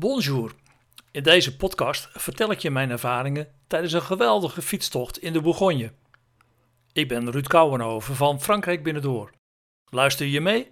Bonjour. In deze podcast vertel ik je mijn ervaringen tijdens een geweldige fietstocht in de Bourgogne. Ik ben Ruud Kouwenhoven van Frankrijk Binnendoor. Luister je mee?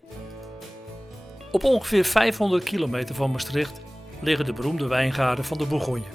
Op ongeveer 500 kilometer van Maastricht liggen de beroemde wijngaarden van de Bourgogne.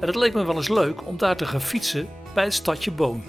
En het leek me wel eens leuk om daar te gaan fietsen bij het stadje Boon.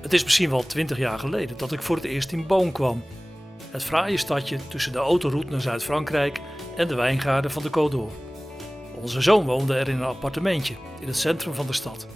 Het is misschien wel 20 jaar geleden dat ik voor het eerst in Boon kwam. Het fraaie stadje tussen de autoroute naar Zuid-Frankrijk en de wijngaarden van de Côte d'Or. Onze zoon woonde er in een appartementje in het centrum van de stad.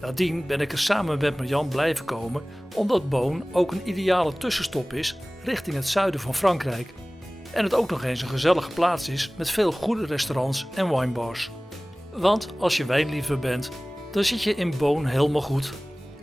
Nadien ben ik er samen met Marjan blijven komen omdat Boon ook een ideale tussenstop is richting het zuiden van Frankrijk. En het ook nog eens een gezellige plaats is met veel goede restaurants en winebars. Want als je wijnliefhebber bent, dan zit je in Boon helemaal goed,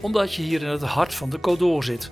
omdat je hier in het hart van de Côte d'Or zit.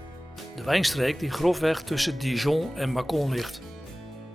De wijnstreek die grofweg tussen Dijon en Mâcon ligt.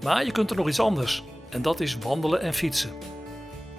Maar je kunt er nog iets anders, en dat is wandelen en fietsen.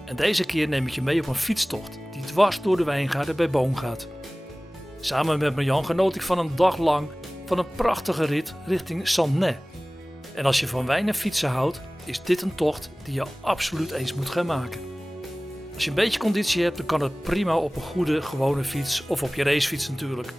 En deze keer neem ik je mee op een fietstocht die dwars door de wijngaarden bij Boom gaat. Samen met Marjan genoot ik van een dag lang van een prachtige rit richting Sannay. En als je van wijn en fietsen houdt, is dit een tocht die je absoluut eens moet gaan maken. Als je een beetje conditie hebt, dan kan het prima op een goede, gewone fiets of op je racefiets natuurlijk.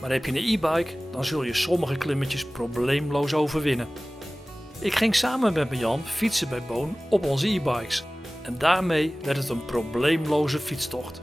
Maar heb je een e-bike, dan zul je sommige klimmetjes probleemloos overwinnen. Ik ging samen met Jan fietsen bij Boon op onze e-bikes en daarmee werd het een probleemloze fietstocht.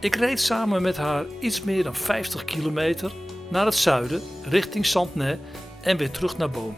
Ik reed samen met haar iets meer dan 50 kilometer naar het zuiden richting Santnay en weer terug naar Boon.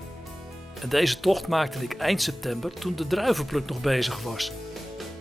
En deze tocht maakte ik eind september toen de druivenpluk nog bezig was.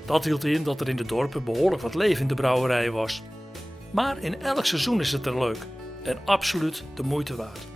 Dat hield in dat er in de dorpen behoorlijk wat leven in de brouwerij was. Maar in elk seizoen is het er leuk en absoluut de moeite waard.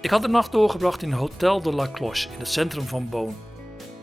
Ik had de nacht doorgebracht in Hotel de la Cloche in het centrum van Boon.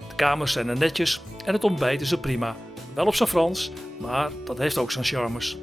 De kamers zijn er netjes en het ontbijt is er prima. Wel op zijn Frans, maar dat heeft ook zijn charmes.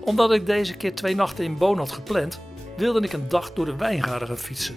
Omdat ik deze keer twee nachten in Boon had gepland, wilde ik een dag door de wijngaarden gaan fietsen.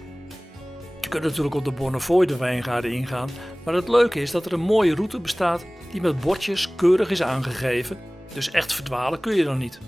Je kunt natuurlijk op de Bonnefoy de wijngaarden ingaan, maar het leuke is dat er een mooie route bestaat die met bordjes keurig is aangegeven, dus echt verdwalen kun je dan niet.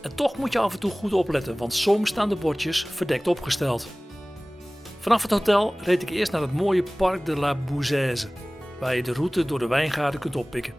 En toch moet je af en toe goed opletten, want soms staan de bordjes verdekt opgesteld. Vanaf het hotel reed ik eerst naar het mooie Parc de la Bouzaise, waar je de route door de wijngaarden kunt oppikken.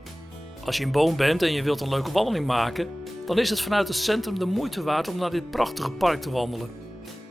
Als je in Boom bent en je wilt een leuke wandeling maken, dan is het vanuit het centrum de moeite waard om naar dit prachtige park te wandelen.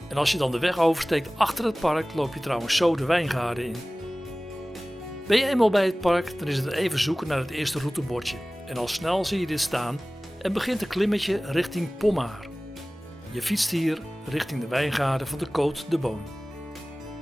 En als je dan de weg oversteekt achter het park, loop je trouwens zo de wijngaarden in. Ben je eenmaal bij het park, dan is het even zoeken naar het eerste routebordje. En al snel zie je dit staan en begint een klimmetje richting Pommaar. Je fietst hier richting de wijngaarden van de Côte de Boon.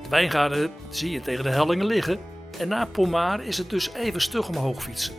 De wijngaarden zie je tegen de hellingen liggen en na Pommaar is het dus even stug omhoog fietsen.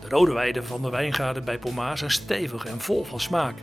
De rode weiden van de wijngaarden bij Pommaar zijn stevig en vol van smaak.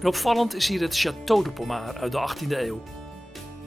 En opvallend is hier het Château de Pommaar uit de 18e eeuw.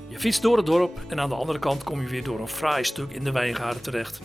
Je fietst door het dorp en aan de andere kant kom je weer door een fraai stuk in de wijngaarden terecht.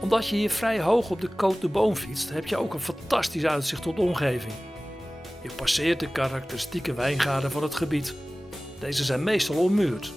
Omdat je hier vrij hoog op de Côte de Boom fietst, heb je ook een fantastisch uitzicht op de omgeving. Je passeert de karakteristieke wijngaarden van het gebied. Deze zijn meestal ommuurd.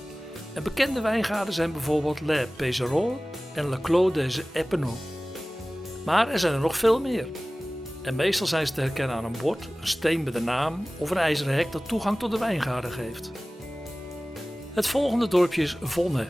En bekende wijngaarden zijn bijvoorbeeld Le Pézerolles en Le Clos des Epinaux. Maar er zijn er nog veel meer. En meestal zijn ze te herkennen aan een bord, een steen met een naam of een ijzeren hek dat toegang tot de wijngaarden geeft. Het volgende dorpje is Vonne.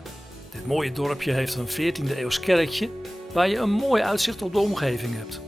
Dit mooie dorpje heeft een 14e eeuws kerkje waar je een mooi uitzicht op de omgeving hebt.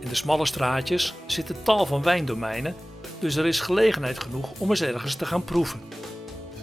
In de smalle straatjes zitten tal van wijndomeinen, dus er is gelegenheid genoeg om eens ergens te gaan proeven.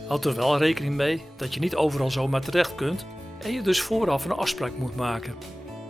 Houd er wel rekening mee dat je niet overal zomaar terecht kunt en je dus vooraf een afspraak moet maken.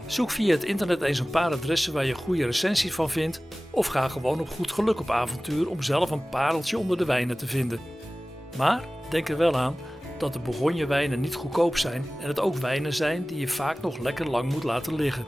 Zoek via het internet eens een paar adressen waar je goede recensies van vindt of ga gewoon op goed geluk op avontuur om zelf een pareltje onder de wijnen te vinden. Maar denk er wel aan dat de Bourgogne wijnen niet goedkoop zijn en het ook wijnen zijn die je vaak nog lekker lang moet laten liggen.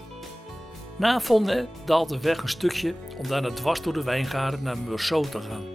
Na Vonne daalt de weg een stukje om daarna dwars door de wijngaarden naar Meursault te gaan.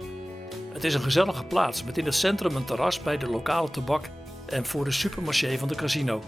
Het is een gezellige plaats met in het centrum een terras bij de lokale tabak en voor de supermarché van de casino.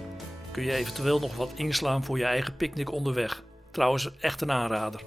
Kun je eventueel nog wat inslaan voor je eigen picknick onderweg. Trouwens echt een aanrader.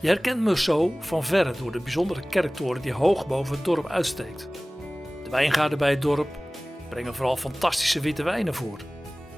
Je herkent Meursault van verre door de bijzondere kerktoren die hoog boven het dorp uitsteekt. De wijngaarden bij het dorp brengen vooral fantastische witte wijnen voor.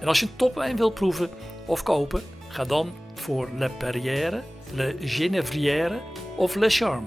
En als je een topwijn wilt proeven of kopen, ga dan voor Le Perrière, Le Genévrière of Le Charme.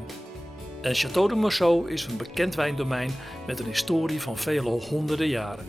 En Château de Meursault is een bekend wijndomein met een historie van vele honderden jaren.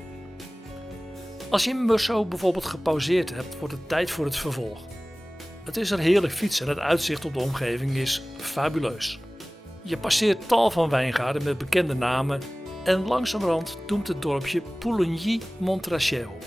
Als je in Meursault bijvoorbeeld gepauzeerd hebt, wordt het tijd voor het vervolg. Het is een heerlijk fietsen en het uitzicht op de omgeving is fabuleus. Je passeert tal van wijngaarden met bekende namen en langzamerhand doemt het dorpje Pouligny-Montrachel.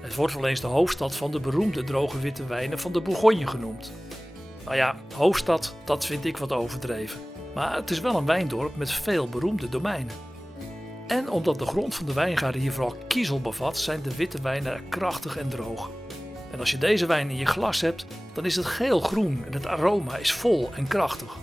Het wordt wel eens de hoofdstad van de beroemde droge witte wijnen van de Bourgogne genoemd. Nou ja, hoofdstad, dat vind ik wat overdreven. Maar het is wel een wijndorp met veel beroemde domeinen. En omdat de grond van de wijngaarden hier vooral kiezel bevat, zijn de witte wijnen krachtig en droog. En als je deze wijn in je glas hebt, dan is het geel-groen en het aroma is vol en krachtig.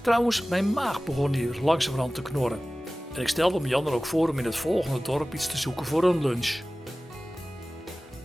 Trouwens, mijn maag begon hier langzamerhand te knorren. En ik stelde Jan er ook voor om in het volgende dorp iets te zoeken voor een lunch.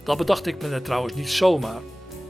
Dat bedacht ik me net trouwens niet zomaar,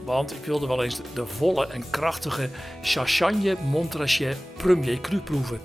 want ik wilde wel eens de volle en krachtige Chachagne Montrachet Premier Cru proeven.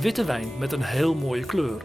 Witte wijn met een heel mooie kleur.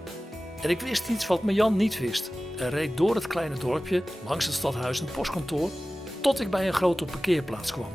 En ik wist iets wat me Jan niet wist. En reed door het kleine dorpje, langs het stadhuis en het postkantoor, tot ik bij een grote parkeerplaats kwam.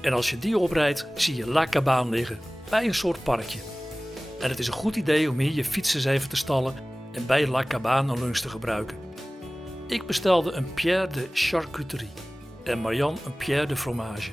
En als je die oprijdt, zie je La Cabane liggen, bij een soort parkje. En het is een goed idee om hier je fiets eens even te stallen en bij La Cabane een lunch te gebruiken. Ik bestelde een Pierre de Charcuterie en Marianne een Pierre de Fromage.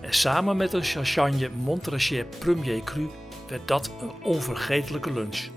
En samen met een Chachagne Montrachet Premier Cru werd dat een onvergetelijke lunch.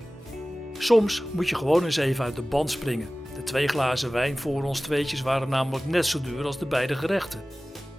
Soms moet je gewoon eens even uit de band springen. De twee glazen wijn voor ons tweetjes waren namelijk net zo duur als de beide gerechten.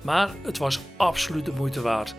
Maar het was absoluut de moeite waard.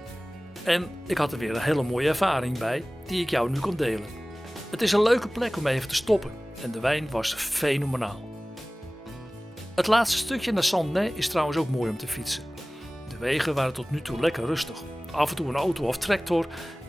En ik had er weer een hele mooie ervaring bij, die ik jou nu kan delen. Het is een leuke plek om even te stoppen en de wijn was fenomenaal. Het laatste stukje naar Saint-Denis is trouwens ook mooi om te fietsen. De wegen waren tot nu toe lekker rustig. Af en toe een auto of tractor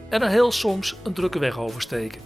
en dan heel soms een drukke weg oversteken.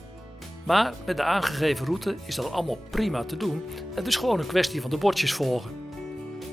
Maar met de aangegeven route is dat allemaal prima te doen. Het is gewoon een kwestie van de bordjes volgen.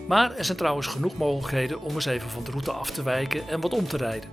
Maar er zijn trouwens genoeg mogelijkheden om eens even van de route af te wijken en wat om te rijden.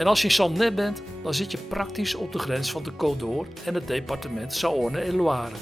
En als je in Saint-Denis bent, dan zit je praktisch op de grens van de Côte d'Or en het departement Saône-et-Loire.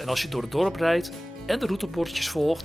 En als je door het dorp rijdt en de routebordjes volgt,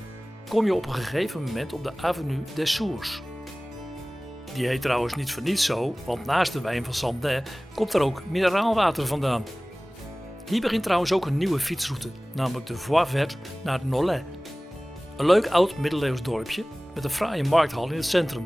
kom je op een gegeven moment op de Avenue des Sources. Die heet trouwens niet voor niets zo, want naast de wijn van Sandin komt er ook mineraalwater vandaan. Hier begint trouwens ook een nieuwe fietsroute, namelijk de Voie Verte naar Nollet. Een leuk oud middeleeuws dorpje met een fraaie markthal in het centrum.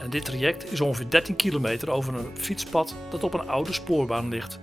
En dit traject is ongeveer 13 kilometer over een fietspad dat op een oude spoorbaan ligt.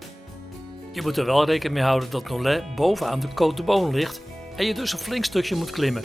Je moet er wel rekening mee houden dat Nollet bovenaan de Côte de Beaune ligt en je dus een flink stukje moet klimmen.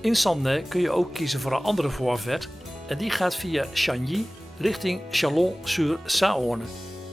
In Sandin kun je ook kiezen voor een andere Voie Verte en die gaat via Chagny richting Chalon-sur-Saône.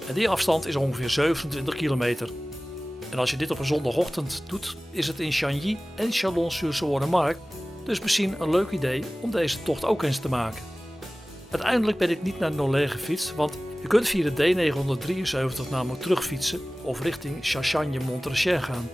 En die afstand is ongeveer 27 kilometer. En als je dit op een zondagochtend doet, is het in Chagny en Chalon-sur-Saône markt, dus misschien een leuk idee om deze tocht ook eens te maken. Uiteindelijk ben ik niet naar Nolay gefietst, want je kunt via de D973 namelijk terugfietsen of richting Chachagne-Montrachet gaan.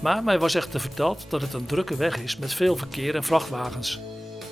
Maar mij was echt verteld dat het een drukke weg is met veel verkeer en vrachtwagens.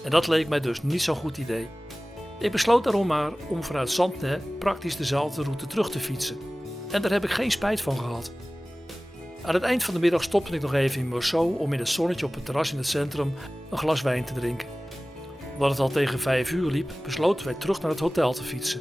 En dat leek mij dus niet zo'n goed idee. Ik besloot daarom maar om vanuit Zandne praktisch dezelfde route terug te fietsen. En daar heb ik geen spijt van gehad. Aan het eind van de middag stopte ik nog even in Meursault om in het zonnetje op het terras in het centrum een glas wijn te drinken. Omdat het al tegen vijf uur liep, besloten wij terug naar het hotel te fietsen.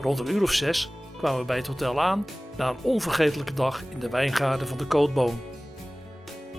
Rond een uur of zes kwamen we bij het hotel aan na een onvergetelijke dag in de wijngaarden van de Cootboom.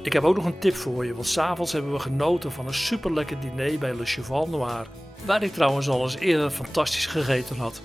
Ik heb ook nog een tip voor je, want s'avonds hebben we genoten van een super lekker diner bij Le Cheval Noir, waar ik trouwens al eens eerder fantastisch gegeten had.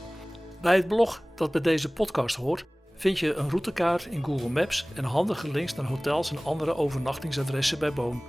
Bij het blog dat bij deze podcast hoort, vind je een routekaart in Google Maps en handige links naar hotels en andere overnachtingsadressen bij Boom.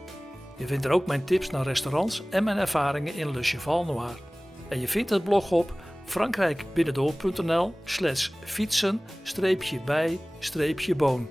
Je vindt er ook mijn tips naar restaurants en mijn ervaringen in Le Cheval Noir. En je vindt het blog op frankrijkbinnendoor.nl slash fietsen-bij-boon.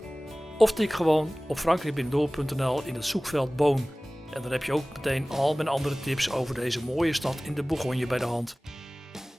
Of tik gewoon op frankrijkbinnendoor.nl in het zoekveld Boon. En dan heb je ook meteen al mijn andere tips over deze mooie stad in de Bourgogne bij de hand.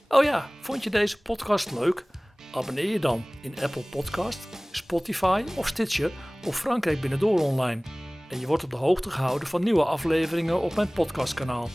Oh ja, vond je deze podcast leuk? Abonneer je dan in Apple Podcast, Spotify of Stitcher of Frankrijk Binnendoor online. En je wordt op de hoogte gehouden van nieuwe afleveringen op mijn podcastkanaal.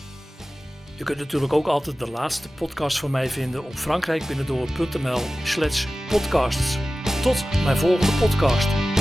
Je kunt natuurlijk ook altijd de laatste podcast van mij vinden op frankrijkbinnendoor.nl slash podcasts. Tot mijn volgende podcast.